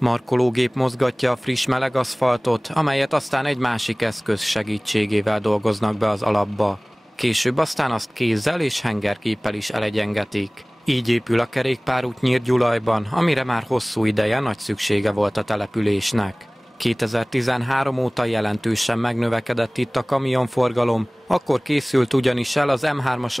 Markológép mozgatja a friss meleg aszfaltot, amelyet aztán egy másik eszköz segítségével dolgoznak be az alapba. Később aztán azt kézzel és hengerképpel is elegyengetik. Így épül a kerékpárút Nyírgyulajban, amire már hosszú ideje nagy szüksége volt a településnek. 2013 óta jelentősen megnövekedett itt a kamionforgalom, akkor készült ugyanis el az M3-as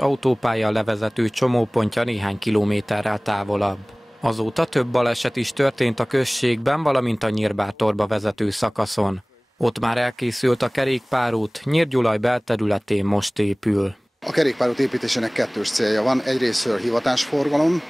autópálya levezető csomópontja néhány kilométerrel távolabb. Azóta több baleset is történt a községben, valamint a Nyírbátorba vezető szakaszon. Ott már elkészült a kerékpárút, Nyírgyulaj belterületén most épül. A kerékpárút építésének kettős célja van. Egyrésztről hivatásforgalom,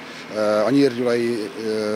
a nyírgyulai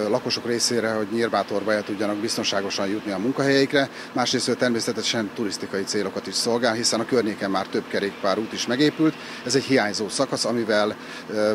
lakosok részére, hogy Nyírbátorba el tudjanak biztonságosan jutni a munkahelyeikre, másrészt természetesen turisztikai célokat is szolgál, hiszen a környéken már több kerékpárút is megépült. Ez egy hiányzó szakasz, amivel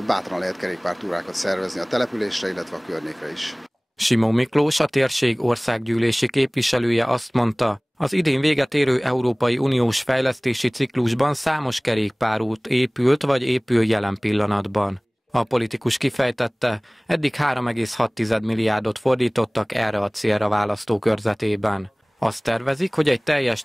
bátran lehet kerékpártúrákat szervezni a településre, illetve a környékre is. Simó Miklós, a térség országgyűlési képviselője azt mondta, az idén véget érő Európai Uniós fejlesztési ciklusban számos kerékpárút épült vagy épül jelen pillanatban. A politikus kifejtette, eddig 3,6 milliárdot fordítottak erre a célra választókörzetében. Azt tervezik, hogy egy teljes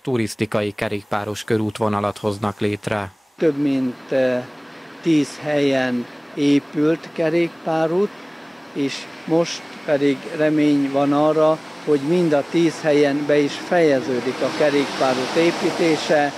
turisztikai kerékpáros körútvonalat hoznak létre. Több mint 10 eh, helyen épült kerékpárút, és most pedig remény van arra, hogy mind a 10 helyen be is fejeződik a kerékpárút építése,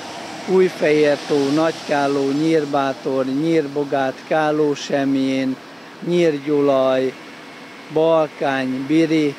Újfehértó, Nagykáló, Nyírbátor, Nyírbogát, Kálósemjén, Nyírgyulaj, Balkány, Biri,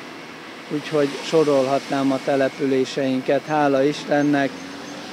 úgyhogy sorolhatnám a településeinket. Hála Istennek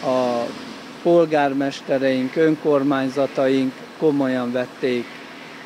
a polgármestereink, önkormányzataink komolyan vették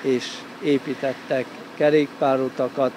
és építettek kerékpárutakat,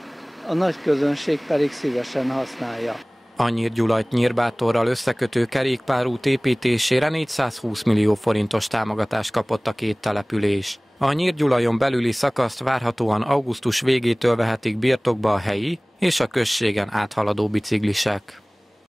a nagy közönség pedig szívesen használja. A Nyírgyulajt Nyírbátorral összekötő kerékpárút építésére 420 millió forintos támogatást kapott a két település. A Nyírgyulajon belüli szakaszt várhatóan augusztus végétől vehetik birtokba a helyi és a községen áthaladó biciklisek.